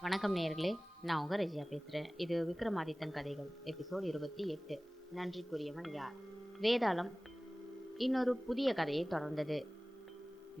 வணக்கம் நேயர்களே நான் உங்கள் ரஜியா பேசுறேன். இது விக்ரமாதித்தன் கதைகள் எபிசோட் இருபத்தி எட்டு. நன்றிக்குரியவன் யார்? வேதாளம் இன்னொரு புதிய கதையை தொடர்ந்தது.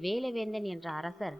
வேலவேந்தன் என்ற அரசர்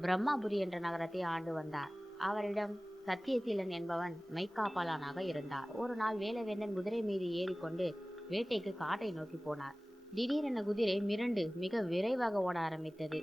பிரம்மாபுரி என்ற நகரத்தை ஆண்டு வந்தார். அவரிடம் சத்தியசீலன் என்பவன் மெய்க்காப்பாளனாக இருந்தார். ஒரு நாள் வேலவேந்தன் குதிரை மீது ஏறிக்கொண்டு வேட்டைக்கு காட்டை நோக்கி போனார். திடீரென குதிரை மிரண்டு மிக விரைவாக ஓட ஆரம்பித்தது.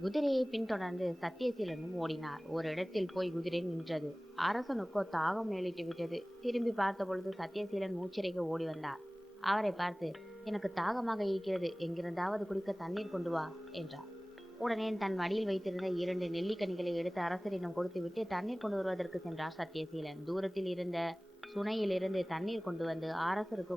குதிரையை பின்தொடர்ந்து சத்தியசீலனும் ஓடினார். ஒரு இடத்தில் போய் குதிரை நின்றது. அரசனுக்கோ தாகம் மேலிட்டு விட்டது. திரும்பி பார்த்தபொழுது சத்தியசீலன் மூச்சிறைக்கு ஓடி வந்தார். அவரை பார்த்து எனக்கு தாகமாக இருக்கிறது. எங்கிருந்தாவது குடிக்க தண்ணீர் கொண்டு வா என்றார். உடனே தன் மடியில் வைத்திருந்த இரண்டு நெல்லிக்கனிகளை எடுத்து அரசரிடம் கொடுத்துவிட்டு தண்ணீர் கொண்டு வருவதற்கு சென்றார் சத்தியசீலன். தூரத்தில் இருந்த சுனையிலிருந்து தண்ணீர் கொண்டு வந்து அரசருக்கு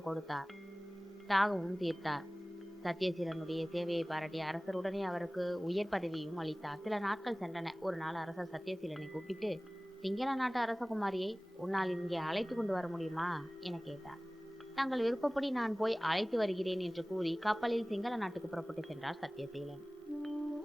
கொடுத்தார். தாகமும் தீர்த்தார். சத்தியசீலனுடைய சேவையை பாராட்டிய அரசர் உடனே அவருக்கு உயர் பதவியும் அளித்தார். சில நாட்கள் சென்றன. ஒரு நாள் அரசர் சத்தியசீலனை கூப்பிட்டு சிங்கள நாட்டு அரசகுமாரியை உன்னால் இங்கே அழைத்து கொண்டு வர முடியுமா? என கேட்டார். தங்கள் விருப்பப்படி நான் போய் அழைத்து வருகிறேன் என்று கூறி கப்பலில் சிங்கள நாட்டுக்கு புறப்பட்டு சென்றார் சத்தியசீலன்.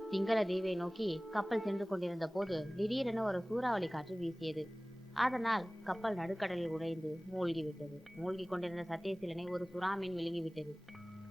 சிங்கள தீவை நோக்கி கப்பல் சென்று கொண்டிருந்த போது திடீரென ஒரு சூறாவளி காற்று வீசியது. அதனால் கப்பல் நடுக்கடலில் உடைந்து மூழ்கிவிட்டது. மூழ்கி கொண்டிருந்த சத்தியசீலனை ஒரு சுறாமீன் விழுங்கிவிட்டது.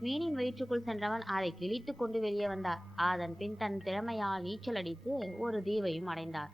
மீனின் வயிற்றுக்குள் சென்றவன் அதை கிழித்து கொண்டு வெளியே வந்தார். அதன் பின் தன் திறமையால் நீச்சல் அடித்து ஒரு தீவையும் அடைந்தார்.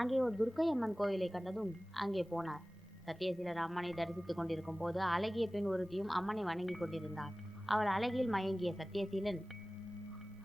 அங்கே ஒரு துர்க்கை அம்மன் கோயிலை கண்டதும் அங்கே போனார். சத்தியசீலர் அம்மனை தரிசித்துக் கொண்டிருக்கும் போது அழகிய பெண் ஒருத்தியும் அம்மனை வணங்கி கொண்டிருந்தார் அவள் அழகில் மயங்கிய சத்தியசீலன்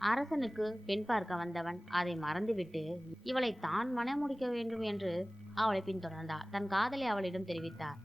அரசனுக்கு பெண் பார்க்க வந்தவன். அதை மறந்துவிட்டு இவளை தான் மனமுடிக்க வேண்டும் என்று அவளை பின்தொடர்ந்தார். தன் காதலை அவளிடம் தெரிவித்தார்.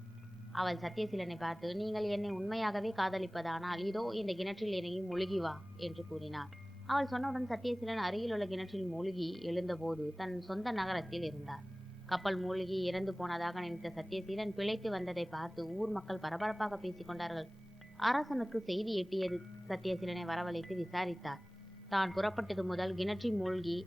அவள் சத்தியசீலனை பார்த்து நீங்கள் என்னை உண்மையாகவே காதலிப்பதானால் இதோ இந்த கிணற்றில் இறங்கி மூழ்கி வா என்று கூறினார் அவள் சொன்னவுடன் சத்தியசீலன் அருகிலுள்ள கிணற்றில் மூழ்கி எழுந்தபோது தன் சொந்த நகரத்தில் இருந்தார் கப்பல் மூழ்கி இறந்து போனதாக நினைத்த சத்தியசீலன் பிழைத்து வந்ததை பார்த்து ஊர் மக்கள் பரபரப்பாக பேசிக் கொண்டார்கள். அரசனுக்கு செய்தி எட்டியது சத்தியசீலனை வரவழைத்து விசாரித்தார். தான் புறப்பட்டது முதல் கிணற்றி மூழ்கி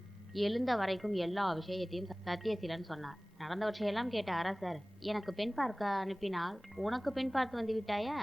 எழுந்த வரைக்கும் எல்லா விஷயத்தையும் சத்தியசீலன் சொன்னார். நடந்தவற்றையெல்லாம் கேட்ட அரசர் எனக்கு பெண் பார்க்க அனுப்பினால் உனக்கு பெண் பார்த்து வந்து விட்டாயா?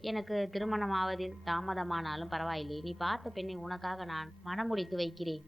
எனக்கு திருமணம் ஆவதில் தாமதமானாலும் பரவாயில்லை. நீ பார்த்த பெண்ணை உனக்காக நான் மனமுடித்து வைக்கிறேன்.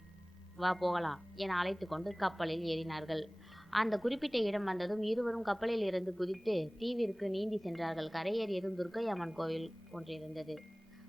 வா போகலாம் என அழைத்து கொண்டு கப்பலில் ஏறினார்கள். அந்த குறிப்பிட்ட இடம் வந்ததும் இருவரும் கப்பலில் இருந்து குதித்து தீவிற்கு நீந்தி சென்றார்கள். கரையேறியதும் துர்க்கை அம்மன் கோவில் ஒன்றிருந்தது.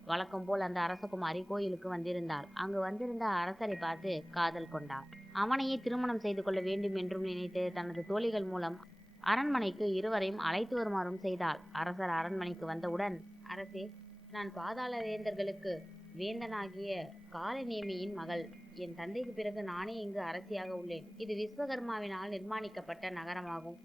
வழக்கம் போல் அந்த அரசகுமாரி கோயிலுக்கு வந்திருந்தாள் அங்கு வந்திருந்த அரசரை பார்த்து காதல் கொண்டார். அவனையே திருமணம் செய்து கொள்ள வேண்டும் என்றும் நினைத்து தனது தோழிகள் மூலம் அரண்மனைக்கு இருவரையும் அழைத்து வருமாறும் செய்தாள். அரசர் அரண்மனைக்கு வந்தவுடன் அரசே நான் பாதாள வேந்தர்களுக்கு வேந்தனாகிய காலநேமியின் மகள். என் தந்தைக்கு பிறகு நானே இங்கு அரசியாக உள்ளேன். இது விஸ்வகர்மாவினால் நிர்மாணிக்கப்பட்ட நகரமாகும்.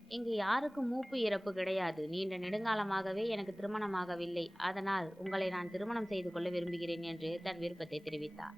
இங்கு யாருக்கும் மூப்பு இறப்பு கிடையாது. நீண்ட நெடுங்காலமாகவே எனக்கு திருமணமாகவில்லை. அதனால் உங்களை நான் திருமணம் செய்து கொள்ள விரும்புகிறேன் என்று தன் விருப்பத்தை தெரிவித்தார்.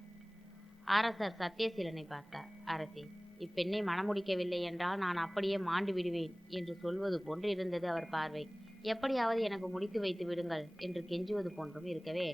அரசர் சத்தியசீலனை பார்த்தார். அரசே இப்பெண்ணை மணமுடிக்கவில்லை என்றால் நான் அப்படியே மாண்டு விடுவேன் என்று சொல்வது போன்று இருந்தது அவர் பார்வை. எப்படியாவது எனக்கு முடித்து வைத்து விடுங்கள் என்று கெஞ்சுவது போன்றும் இருக்கவே.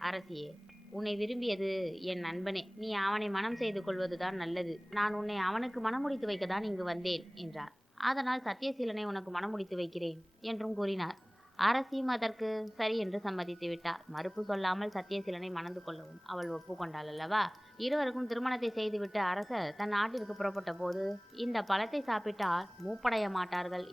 அரசியே உன்னை விரும்பியது என் நண்பனே. நீ அவனை மனம் செய்து கொள்வதுதான் நல்லது. நான் உன்னை அவனுக்கு மனமுடித்து வைக்கத்தான் இங்கு வந்தேன் என்றார். அதனால் சத்தியசீலனை உனக்கு மனமுடித்து வைக்கிறேன் என்றும் கூறினார். அரசியும் அதற்கு சரி என்று சம்மதித்து விட்டார். மறுப்பு சொல்லாமல் சத்தியசீலனை மணந்து கொள்ளவும் அவள் ஒப்புக்கொண்டாள் அல்லவா? இருவருக்கும் திருமணத்தை செய்துவிட்டு அரசர் தன் நாட்டிற்கு புறப்பட்ட போது இந்த பழத்தை சாப்பிட்டால் மூப்படைய மாட்டார்கள்.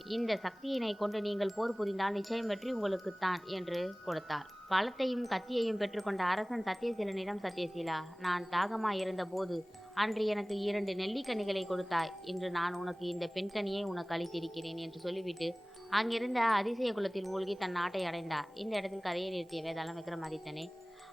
இந்த சக்தியினை கொண்டு நீங்கள் போர் புரிந்தால் நிச்சயம் வெற்றி உங்களுக்குத்தான் என்று கொடுத்தார். பழத்தையும் கத்தியையும் பெற்றுக்கொண்ட அரசன் சத்தியசீலனிடம் சத்தியசீலா நான் தாகமாயிருந்த போது அன்று எனக்கு இரண்டு நெல்லிக்கனிகளை கொடுத்தாய். இன்று நான் உனக்கு இந்த பெண்கனியை உனக்கு அளித்திருக்கிறேன் என்று சொல்லிவிட்டு அங்கிருந்த அதிசய குலத்தில் மூழ்கி தன் நாட்டை அடைந்தார். இந்த இடத்தில் கதையை நிறுத்திய வேதாளம் விக்ரமாதித்தனே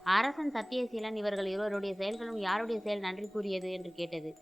அரசன் சத்தியசீலன் இவர்கள் இருவருடைய செயல்களும் யாருடைய செயல் நன்றி கூறியது? என்று கேட்டது.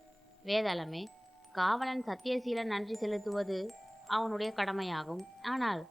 வேதாளமே காவலன் சத்தியசீலன் நன்றி செலுத்துவது அவனுடைய கடமையாகும். ஆனால்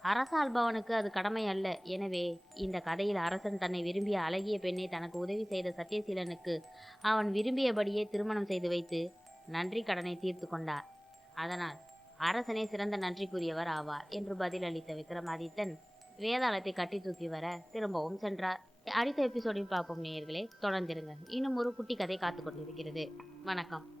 அரசாள்பவனுக்கு அது கடமை அல்ல. எனவே இந்த கதையில் அரசன் தன்னை விரும்பிய அழகிய பெண்ணை தனக்கு உதவி செய்த சத்தியசீலனுக்கு அவன் விரும்பியபடியே திருமணம் செய்து வைத்து நன்றி கடனை தீர்த்து கொண்டார். அதனால் அரசனே சிறந்த நன்றிக்குரியவர் ஆவார் என்று பதிலளித்த விக்ரமாதித்தன் வேதாளத்தை கட்டி தூக்கி வர திரும்பவும் சென்றார். அடுத்த எபிசோடில் பார்ப்போம் நேயர்களே. தொடர்ந்திருங்க இன்னும் ஒரு குட்டி கதை காத்து கொண்டிருக்கிறது. வணக்கம்.